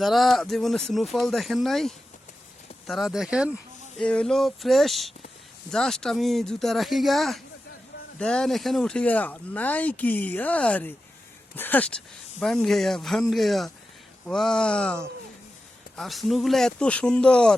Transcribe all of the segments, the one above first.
যারা জীবনে স্নোফল দেখেন নাই, তারা দেখেন, এ হলো ফ্রেশ জাস্ট আমি জুতা রাখি গা দেন এখানে উঠে গা নাই কি আরে জাস্ট বান গেয়া বান গেয়া ওয়াও আর স্নোগুলো এত সুন্দর,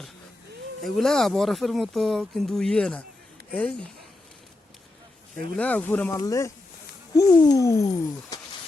এগুলা বরফের মতো কিন্তু ইয়ে না, এই, এগুলা উপরে মারলে হু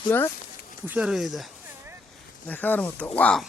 পুরা তুষার হয়ে যায়। দেখার মতো ওয়াও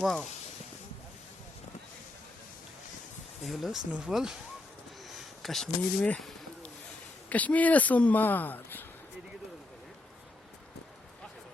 ওয়াও ये হলো স্নোফল কাশ্মীর মে কাশ্মীর সোনমার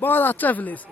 बहुत अच्छा प्लेस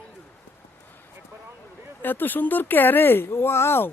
এত সুন্দর ক্যারে ওয়াও